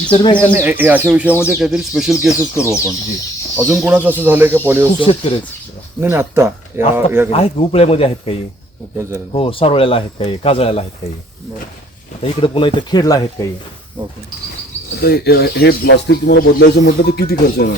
इतर हे अशा विषयामध्ये काहीतरी स्पेशल केसेस करू आपण. अजून कोणाचं असं झालंय का खूप पॉलिओचं शेतकरी. नाही नाही, आत्ता. या आहेत उपळ्यामध्ये आहेत काही. उपयोग. हो सारोळ्याला आहेत काही काजळ्याला आहेत काही. आता इकडे पुन्हा इथं खेडला आहेत काही. ओके. आता हे- हे प्लास्टिक तुम्हाला बदलायचं म्हटलं तर किती खर्च येणार?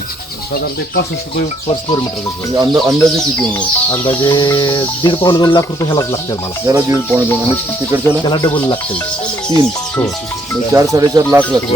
साधारण ते पासष्ट रुपये पर स्क्वेअर मीटर म्हणजे अंदा- अंदाजे किती होणार? अंदाजे दीड पावणे दोन लाख रुपये ह्यालाच लागतील मला. जरा दीड पावणे दोन. आणि तिकडच्याला? त्याला डबल लागतील. तीन. म्हणजे चार साडेचार लाख लागतात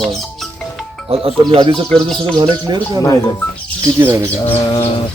बरं. आ- आता मी आधीचं कर्ज सगळं झालं क्लिअर का? नाही झालं? किती राहिले का? अं,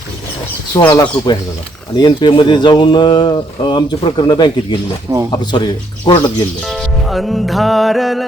सोळा लाख रुपये आहे बघा आणि एन पी मध्ये जाऊन अं, आमचे प्रकरण बँकेत गेलेले आहे आपण सॉरी कोर्टात गेलेले आहे. अंधारल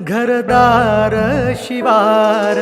घरदार शिवार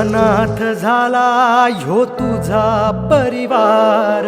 अनाथ झाला ह्यो तुझा परिवार.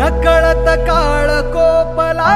नकळत काळ कोपला.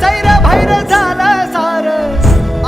सैर भैर झालं सार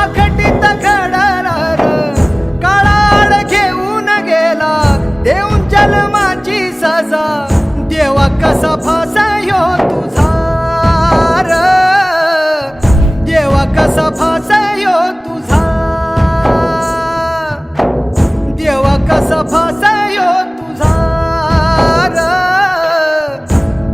आखटीत घडणार. काळाळ घेऊन गेला देऊन जन्माची सजा. देवा कसा फासायो तुझा र. देवा कसा फासायो तुझा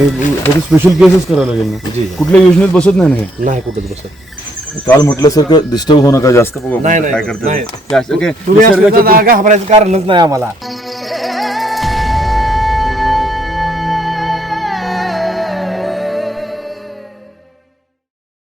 आणि स्पेशल केसेस करायला लागेल ना? कुठल्या योजनेत बसत नाही ना हे? नाही कुठंच बसत. काल म्हटल्यासारखं डिस्टर्ब होऊ नका जास्त? बघू आपण काय करते तुम्ही घाबरायचं कारणच नाही आम्हाला.